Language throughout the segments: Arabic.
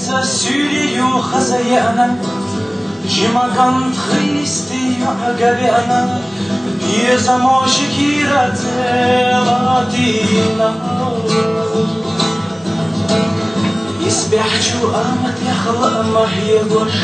Asbjeta sürüyor hazayana Jimagan Hristiyo agaviana Pieza moshi kirate latina يسبح شو قامت يخلق ما يقوش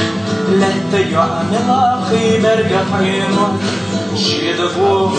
لا يعمل أخي برقى حيمه شيد فوق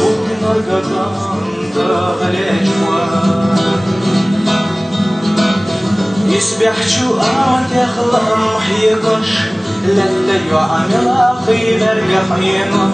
تغليش يسبح شو قامت يخلق ما يقوش لا يعمل أخي برقى حيمه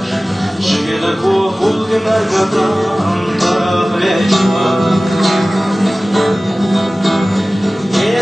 شيد فوق نرقى تغليش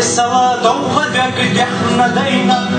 سوا دوغا بك دحنا دينا.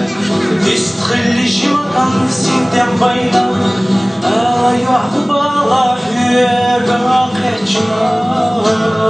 تستخلي جمكان سنتم بينا. آيو عقب الله يقا قيتنا قال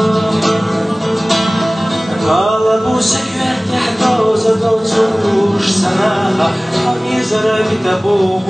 حميزر بتبوش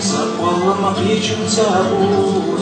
صف والله ما قيتش تابو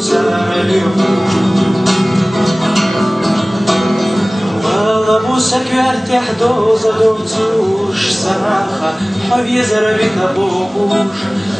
تابو سكر تحدوز دوتوش سناخا حبي زربي تبوش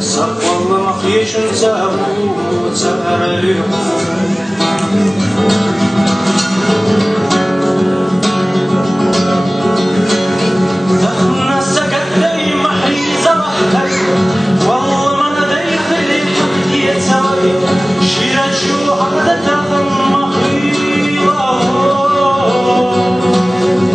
صف والله ما خيش تابو تبر اليوم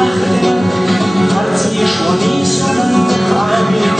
وقته هرچی شما نیستم همین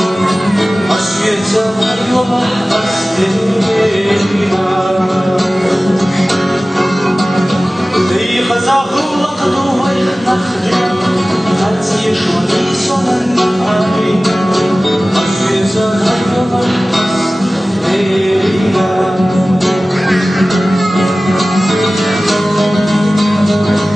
آسیه زمین و